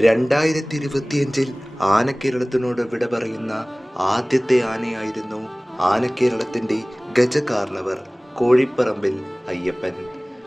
രണ്ടായിരത്തി ഇരുപത്തിയഞ്ചിൽ ആനക്കേരളത്തിനോട് വിട പറയുന്ന ആദ്യത്തെ ആനയായിരുന്നു ആനക്കേരളത്തിന്റെ ഗജകാർണവർ കോഴിപ്പറമ്പിൽ അയ്യപ്പൻ.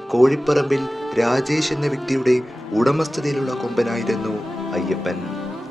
കോഴിപ്പറമ്പിൽ രാജേഷ് എന്ന വ്യക്തിയുടെ ഉടമസ്ഥതയിലുള്ള കൊമ്പനായിരുന്നു അയ്യപ്പൻ.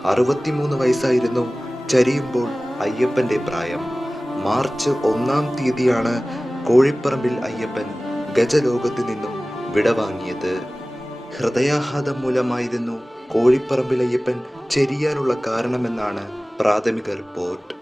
അറുപത്തിമൂന്ന് വയസ്സായിരുന്നു ചരിയുമ്പോൾ അയ്യപ്പന്റെ പ്രായം. മാർച്ച് ഒന്നാം തീയതിയാണ് കോഴിപ്പറമ്പിൽ അയ്യപ്പൻ ഗജലോകത്ത് നിന്നും വിടവാങ്ങിയത്. ഹൃദയാഘാതം മൂലമായിരുന്നു കോഴിപ്പറമ്പിൽ അയ്യപ്പൻ ചെരിയാനുള്ള കാരണമെന്നാണ് പ്രാഥമിക റിപ്പോർട്ട്.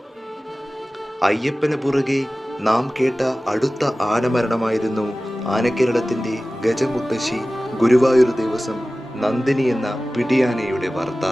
അയ്യപ്പന് പുറകെ നാം കേട്ട അടുത്ത ആനമരണമായിരുന്നു ആനക്കേരളത്തിന്റെ ഗജമുത്തശ്ശി ഗുരുവായൂർ ദേവസ്വം നന്ദിനി എന്ന പിടിയാനയുടെ വാർത്ത.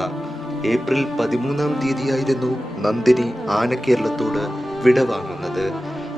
ഏപ്രിൽ പതിമൂന്നാം തീയതിയായിരുന്നു നന്ദിനി ആനക്കേരളത്തോട് വിടവാങ്ങുന്നത്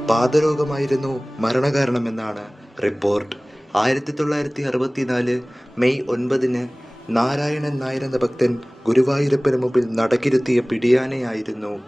പാദരോഗമായിരുന്നു മരണകാരണമെന്നാണ് റിപ്പോർട്ട്. ആയിരത്തി തൊള്ളായിരത്തി അറുപത്തിനാല് മെയ് ഒൻപതിന് നാരായണൻ നായർ എന്ന ഭക്തൻ ഗുരുവായൂരപ്പന് മുമ്പിൽ നടക്കിരുത്തിയ പിടിയാനയായിരുന്നു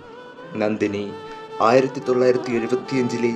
നന്ദിനി. ആയിരത്തി തൊള്ളായിരത്തി എഴുപത്തിയഞ്ചിലെ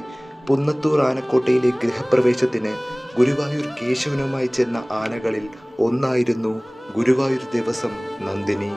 പുന്നത്തൂർ ആനക്കോട്ടയിലെ ഗൃഹപ്രവേശത്തിന് ഗുരുവായൂർ കേശവനുമായി ചെന്ന ആനകളിൽ ഒന്നായിരുന്നു ഗുരുവായൂർ ദിവസം നന്ദിനി.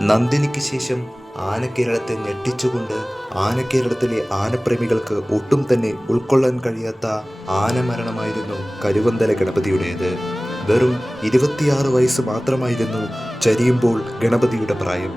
നന്ദിനിക്ക് ശേഷം ആനക്കേരളത്തെ ഞെട്ടിച്ചുകൊണ്ട് ആനക്കേരളത്തിലെ ആനപ്രേമികൾക്ക് ഒട്ടും തന്നെ ഉൾക്കൊള്ളാൻ കഴിയാത്ത ആനമരണമായിരുന്നു കരുവന്തല ഗണപതിയുടേത്. വെറും ഇരുപത്തിയാറ് വയസ്സ് മാത്രമായിരുന്നു ചരിയുമ്പോൾ ഗണപതിയുടെ പ്രായം.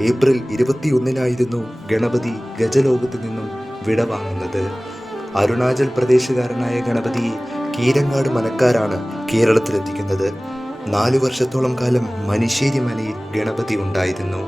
ഏപ്രിൽ ഇരുപത്തിയൊന്നിനായിരുന്നു ഗണപതി ഗജലോകത്തു നിന്നും വിടവാങ്ങുന്നത് അരുണാചൽ പ്രദേശുകാരനായ ഗണപതി കീരങ്ങാട് മനക്കാരാണ് കേരളത്തിലെത്തിക്കുന്നത്. നാലു വർഷത്തോളം കാലം മനുശ്ശേരി മനയിൽ ഗണപതി ഉണ്ടായിരുന്നു.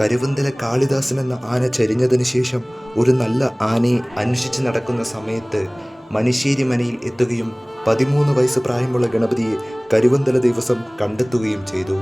കരുവന്തല കാളിദാസൻ എന്ന ആന ചരിഞ്ഞതിന് ശേഷം ഒരു നല്ല ആനയെ അന്വേഷിച്ച് നടക്കുന്ന സമയത്ത് മനുശ്ശേരി മനയിൽ എത്തുകയും പതിമൂന്ന് വയസ്സ് പ്രായമുള്ള ഗണപതിയെ കരുവന്തല ദിവസം കണ്ടെത്തുകയും ചെയ്തു.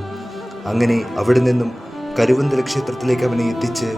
അങ്ങനെ അവിടെ നിന്നും കരുവന്തല ക്ഷേത്രത്തിലേക്ക് അവനെ എത്തിച്ച്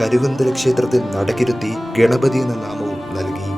കരുവന്തല ക്ഷേത്രത്തിൽ നടക്കിരുത്തി ഗണപതി എന്ന നാമവും നൽകി.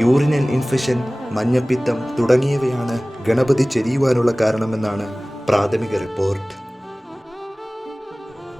യൂറിനൽ ഇൻഫെക്ഷൻ മഞ്ഞപ്പിത്തം തുടങ്ങിയവയാണ് ഗണപതി ചെരിയുവാനുള്ള കാരണമെന്നാണ് പ്രാഥമിക റിപ്പോർട്ട്.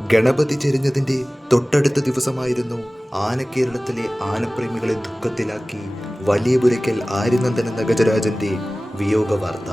ഗണപതി ചെരിഞ്ഞതിന്റെ തൊട്ടടുത്ത ദിവസമായിരുന്നു ആനക്കേരളത്തിലെ ആനപ്രേമികളെ ദുഃഖത്തിലാക്കി വലിയപുരയ്ക്കൽ ആര്യനന്ദൻ എന്ന ഗജരാജന്റെ വിയോഗ വാർത്ത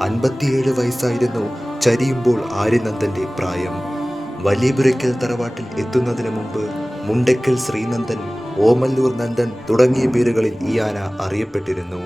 അൻപത്തിയേഴ് വയസ്സായിരുന്നു ചരിയുമ്പോൾ ആര്യനന്ദന്റെ പ്രായം. വലിയ പുരയ്ക്കൽ തറവാട്ടിൽ എത്തുന്നതിന് മുമ്പ് മുണ്ടക്കൽ ശ്രീനന്ദൻ ഓമല്ലൂർ നന്ദൻ തുടങ്ങിയ പേരുകളിൽ ഈ ആന അറിയപ്പെട്ടിരുന്നു.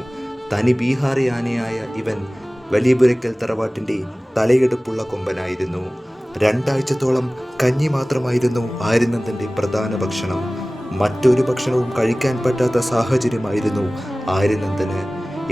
തനി ബീഹാറി ആനയായ ഇവൻ വലിയപുരയ്ക്കൽ തറവാട്ടിന്റെ തലയെടുപ്പുള്ള കൊമ്പനായിരുന്നു. രണ്ടാഴ്ചത്തോളം കഞ്ഞി മാത്രമായിരുന്നു ആര്യനന്ദന്റെ പ്രധാന ഭക്ഷണം. മറ്റൊരു ഭക്ഷണവും കഴിക്കാൻ പറ്റാത്ത സാഹചര്യമായിരുന്നു ആര്യനന്ദന്.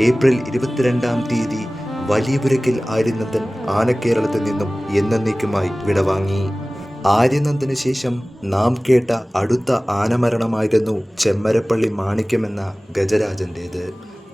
ഏപ്രിൽ ഇരുപത്തിരണ്ടാം തീയതി വലിയപുരക്കിൽ ആര്യനന്ദൻ ആനക്കേരളത്തിൽ നിന്നും എന്നേക്കുമായി വിടവാങ്ങി. ആര്യനന്ദന് ശേഷം നാം കേട്ട അടുത്ത ആനമരണമായിരുന്നു ചെമ്മരപ്പള്ളി മാണിക്യമെന്ന ഗജരാജന്റേത്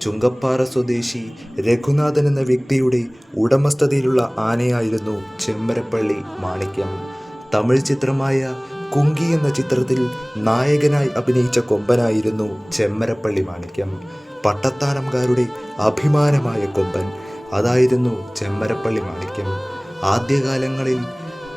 ചുങ്കപ്പാറ സ്വദേശി രഘുനാഥൻ എന്ന വ്യക്തിയുടെ ഉടമസ്ഥതയിലുള്ള ആനയായിരുന്നു ചെമ്മരപ്പള്ളി മാണിക്യം. തമിഴ് ചിത്രമായ കുങ്കി എന്ന ചിത്രത്തിൽ നായകനായി അഭിനയിച്ച കൊമ്പനായിരുന്നു ചെമ്മരപ്പള്ളി മാണിക്യം. പട്ടത്താനംകാരുടെ അഭിമാനമായ കൊമ്പൻ അതായിരുന്നു ചെമ്മരപ്പള്ളി മാണിക്യം. ആദ്യകാലങ്ങളിൽ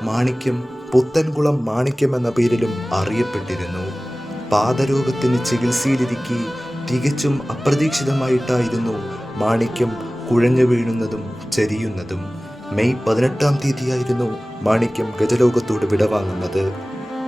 മാണിക്യം പുത്തൻകുളം മാണിക്യം എന്ന പേരിലും അറിയപ്പെട്ടിരുന്നു. പാദരോഗത്തിന് ചികിത്സയിലിരിക്കെ തികച്ചും അപ്രതീക്ഷിതമായിട്ടായിരുന്നു മാണിക്യം കുഴഞ്ഞു വീഴുന്നതും ചരിയുന്നതും. മെയ് പതിനെട്ടാം തീയതിയായിരുന്നു മാണിക്യം ഗജലോകത്തോട് വിടവാങ്ങുന്നത്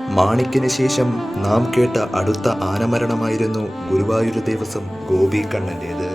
മാണിക്കിന് ശേഷം നാം കേട്ട അടുത്ത ആനമരണമായിരുന്നു ഗുരുവായൂർ ദേവസ്വം ഗോപി കണ്ണന്റേത്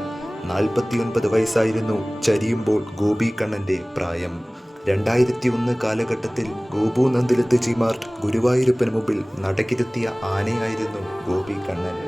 നാൽപ്പത്തിയൊൻപത് വയസ്സായിരുന്നു ചരിയുമ്പോൾ ഗോപി കണ്ണന്റെ പ്രായം. രണ്ടായിരത്തി ഒന്ന് കാലഘട്ടത്തിൽ ഗോപു നന്ദിലത്ത് ജിമാർട്ട് ഗുരുവായൂരപ്പന് മുമ്പിൽ നടക്കിരുത്തിയ ആനയായിരുന്നു ഗോപി കണ്ണൻ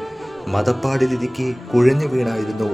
മതപ്പാടിലിരിക്കെ കുഴഞ്ഞു വീണായിരുന്നു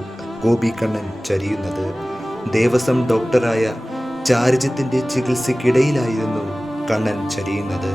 ഗോപി കണ്ണൻ ചരിയുന്നത്. ദേവസ്വം ഡോക്ടറായ ചാരിജത്തിന്റെ ചികിത്സയ്ക്കിടയിലായിരുന്നു കണ്ണൻ ചരിയുന്നത്.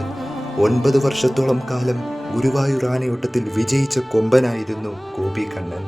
ഒൻപത് വർഷത്തോളം കാലം ഗുരുവായൂർ ആനയോട്ടത്തിൽ വിജയിച്ച കൊമ്പനായിരുന്നു ഗോപി കണ്ണൻ.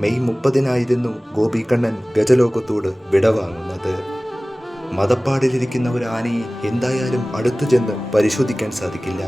മെയ് മുപ്പതിനായിരുന്നു ഗോപി കണ്ണൻ ഗജലോകത്തോട് വിടവാങ്ങുന്നത്. മതപ്പാടിലിരിക്കുന്ന ഒരു ആനയെ എന്തായാലും അടുത്തു ചെന്ന് പരിശോധിക്കാൻ സാധിക്കില്ല.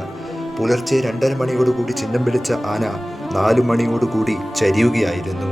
പുലർച്ചെ രണ്ടര മണിയോടുകൂടി ചിഹ്നം പിടിച്ച ആന നാലു മണിയോടുകൂടി ചരിയുകയായിരുന്നു.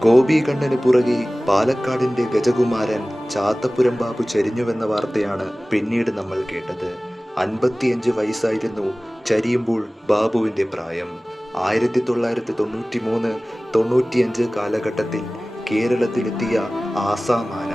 ഗോപി കണ്ണന് പുറകെ പാലക്കാടിന്റെ ഗജകുമാരൻ ചാത്തപ്പുരം ബാബു ചരിഞ്ഞുവെന്ന വാർത്തയാണ് പിന്നീട് നമ്മൾ കേട്ടത്. അൻപത്തിയഞ്ച് വയസ്സായിരുന്നു ചരിയുമ്പോൾ ബാബുവിന്റെ പ്രായം. ആയിരത്തി തൊള്ളായിരത്തി തൊണ്ണൂറ്റി മൂന്ന് തൊണ്ണൂറ്റിയഞ്ച് കാലഘട്ടത്തിൽ കേരളത്തിലെത്തിയ ആസാമാന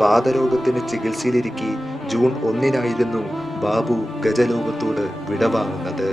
പാദരോഗത്തിന് ചികിത്സയിലിരിക്കെ ജൂൺ ഒന്നിനായിരുന്നു ബാബു ഗജലോകത്തോട് വിടവാങ്ങുന്നത്.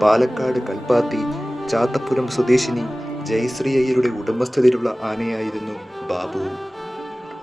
പാലക്കാട് കൽപ്പാത്തി ചാത്തപ്പുരം സ്വദേശിനി ജയശ്രീ അയ്യരുടെ ഉടമസ്ഥതയിലുള്ള ആനയായിരുന്നു ബാബു.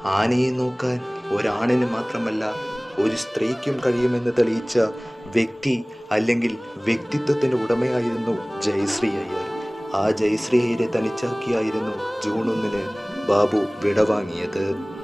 ആനയെ നോക്കാൻ ഒരാണിന് മാത്രമല്ല ഒരു സ്ത്രീക്കും കഴിയുമെന്ന് തെളിയിച്ച വ്യക്തി അല്ലെങ്കിൽ വ്യക്തിത്വത്തിന്റെ ഉടമയായിരുന്നു ജയശ്രീ അയ്യർ. ആ ജയശ്രീ അയ്യരെ തനിച്ചാക്കിയായിരുന്നു ജൂൺ ഒന്നിന് ബാബു വിടവാങ്ങിയത്.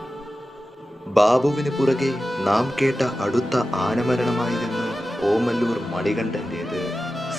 ബാബുവിന് പുറകെ നാം കേട്ട അടുത്ത ആനമരണമായിരുന്നു ഓമല്ലൂർ മണികണ്ഠന്റേത്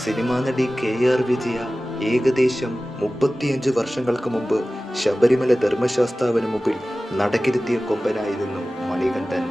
സിനിമാ നടി കെ ആർ വിജയ ഏകദേശം മുപ്പത്തിയഞ്ച് വർഷങ്ങൾക്ക് മുമ്പ് ശബരിമല ധർമ്മശാസ്താവിന് മുമ്പിൽ നടക്കിരുത്തിയ കൊമ്പനായിരുന്നു മണികണ്ഠൻ.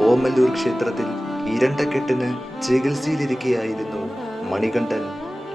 ഓമല്ലൂർ ക്ഷേത്രത്തിൽ ഇരണ്ടക്കെട്ടിന് ചികിത്സയിലിരിക്കെയായിരുന്നു മണികണ്ഠൻ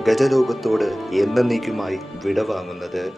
ഗജലോകത്തോട് എന്നേക്കുമായി വിടവാങ്ങുന്നത്.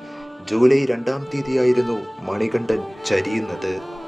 ജൂലൈ രണ്ടാം തീയതിയായിരുന്നു മണികണ്ഠൻ ചരിയുന്നത്.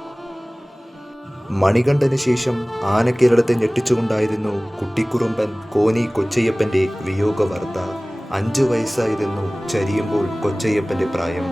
മണികണ്ഠന് ശേഷം ആനക്കേരളത്തെ ഞെട്ടിച്ചുകൊണ്ടായിരുന്നു കുട്ടിക്കുറുമ്പൻ കോനി കൊച്ചയ്യപ്പന്റെ വിയോഗ വാർത്ത അഞ്ചു വയസ്സായിരുന്നു ചരിയുമ്പോൾ കൊച്ചയ്യപ്പന്റെ പ്രായം.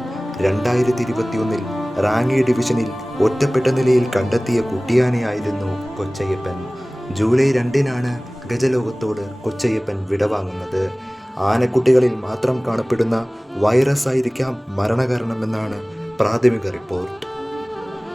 രണ്ടായിരത്തി ഇരുപത്തിയൊന്നിൽ റാങ്ങി ഡിവിഷനിൽ ഒറ്റപ്പെട്ട നിലയിൽ കണ്ടെത്തിയ കുട്ടിയാനയായിരുന്നു കൊച്ചയ്യപ്പൻ. ജൂലൈ രണ്ടിനാണ് ഗജലോകത്തോട് കൊച്ചയ്യപ്പൻ വിടവാങ്ങുന്നത്. ആനക്കുട്ടികളിൽ മാത്രം കാണപ്പെടുന്ന വൈറസ് ആയിരിക്കാം മരണകാരണമെന്നാണ് പ്രാഥമിക റിപ്പോർട്ട്.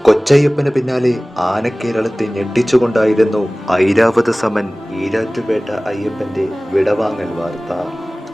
കൊച്ചയ്യപ്പന് പിന്നാലെ ആനക്കേരളത്തെ ഞെട്ടിച്ചുകൊണ്ടായിരുന്നു ഐരാവത സമൻ ഈരാറ്റുപേട്ട അയ്യപ്പന്റെ വിടവാങ്ങൽ വാർത്ത.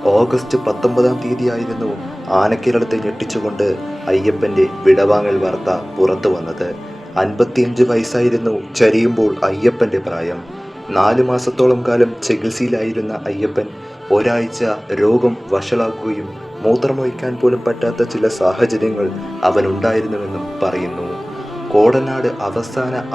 ഓഗസ്റ്റ് പത്തൊമ്പതാം തീയതിയായിരുന്നു ആനക്കേരളത്തെ ഞെട്ടിച്ചുകൊണ്ട് അയ്യപ്പന്റെ വിടവാങ്ങൽ വാർത്ത പുറത്തു വന്നത്. അൻപത്തിയഞ്ച് വയസ്സായിരുന്നു ചരിയുമ്പോൾ അയ്യപ്പന്റെ പ്രായം. നാല് മാസത്തോളം കാലം ചികിത്സയിലായിരുന്ന അയ്യപ്പൻ ഒരാഴ്ച രോഗം വഷളാക്കുകയും മൂത്രമൊഴിക്കാൻ പോലും പറ്റാത്ത ചില സാഹചര്യങ്ങൾ അവനുണ്ടായിരുന്നുവെന്നും പറയുന്നു. കോടനാട് അവസാന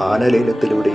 ആനലേലത്തിലൂടെ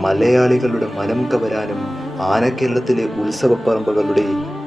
മലയാളികളുടെ മനം കവരാനും ആനക്കേരളത്തിലെ ഉത്സവപ്പറമ്പുകളുടെ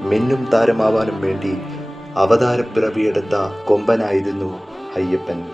മിന്നും താരമാവാനും വേണ്ടി അവതാരപ്പിറവിയെടുത്ത കൊമ്പനായിരുന്നു അയ്യപ്പൻ.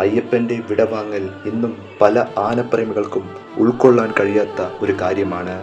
അയ്യപ്പന്റെ വിടവാങ്ങൽ ഇന്നും പല ആനപ്രേമികൾക്കും ഉൾക്കൊള്ളാൻ കഴിയാത്ത ഒരു കാര്യമാണ്.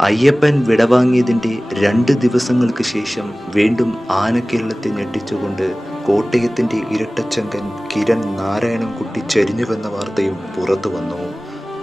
അയ്യപ്പൻ വിടവാങ്ങിയതിന്റെ രണ്ട് ദിവസങ്ങൾക്ക് ശേഷം വീണ്ടും ആനക്കേരളത്തെ ഞെട്ടിച്ചുകൊണ്ട് കോട്ടയത്തിന്റെ ഇരട്ടച്ചങ്കൻ കിരൺ നാരായണൻകുട്ടി ചരിഞ്ഞുവെന്ന വാർത്തയും പുറത്തു വന്നു.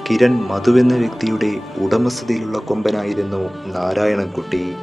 കിരൺ മധു എന്ന വ്യക്തിയുടെ ഉടമസ്ഥതയിലുള്ള കൊമ്പനായിരുന്നു നാരായണൻകുട്ടി.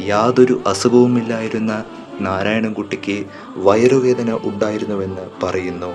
യാതൊരു അസുഖവുമില്ലായിരുന്ന നാരായണൻകുട്ടിക്ക് വയറുവേദന ഉണ്ടായിരുന്നുവെന്ന് പറയുന്നു.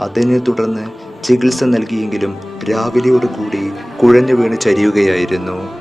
അതിനെ തുടർന്ന് ചികിത്സ നൽകിയെങ്കിലും രാവിലെയോടുകൂടി കുഴഞ്ഞു വീണ് ചരിയുകയായിരുന്നു.